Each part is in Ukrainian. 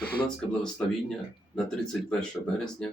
Капеланське благословіння на 31 березня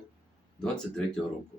23 року.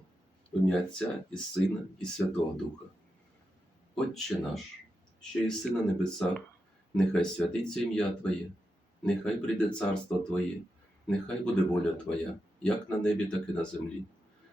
В ім'я Отця і Сина, і Святого Духа. Отче наш, що єси на небесах, нехай святиться ім'я Твоє, нехай прийде царство Твоє, нехай буде воля Твоя, як на небі, так і на землі.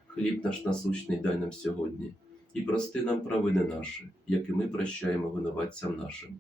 Хліб наш насущний дай нам сьогодні, і прости нам провини наші, як і ми прощаємо винуватцям нашим.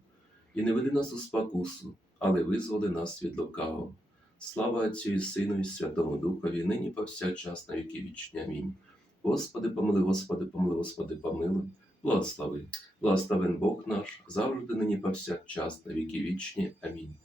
І не веди нас у спокусу, але визволи нас від лукавого. Слава Отцю і Сину, і Святому Духові, нині повсякчас на віки вічні. Амінь. Господи, помили, Господи, помили, Господи, помилуй, благослови. Благословен Бог наш, завжди нині повсякчас на віки вічні. Амінь.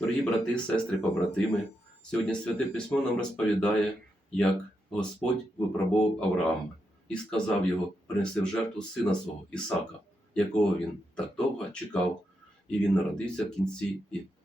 Дорогі брати, сестри, побратими, сьогодні Святе Письмо нам розповідає, як Господь випробував Авраама і сказав його принести в жертву сина свого Ісака, якого він так довго чекав, і він народився в кінці,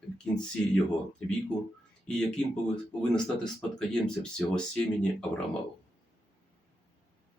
в кінці його віку, і яким повинен стати спадкоємцем всього сімені Авраамового.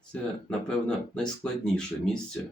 Це, напевно, найскладніше місце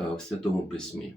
е, в Святому Письмі.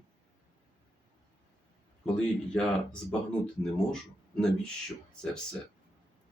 Коли я збагнути не можу, навіщо це все?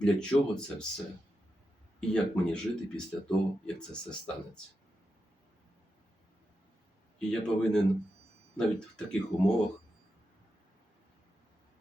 Для чого це все? І як мені жити після того, як це все станеться? І я повинен навіть в таких умовах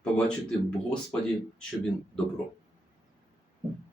побачити в Господі, що Він добро,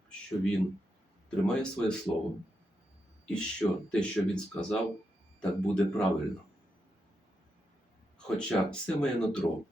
що Він тримає своє слово, і що те, що Він сказав, так буде правильно. Хоча все моє нутро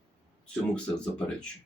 цьому все заперечує.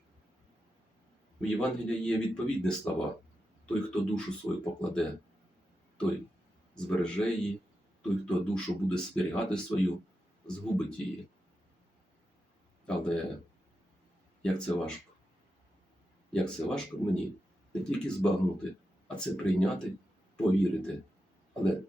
В Євангелії є відповідні слова: той, хто душу свою покладе, той збереже її, той, хто душу буде зберігати свою, згубить її. Але як це важко? Як це важко мені не тільки збагнути, а це прийняти, повірити. Але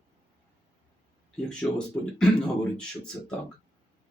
якщо Господь говорить, що це так,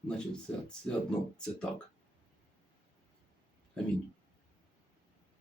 значить це, це одно це так. Амінь.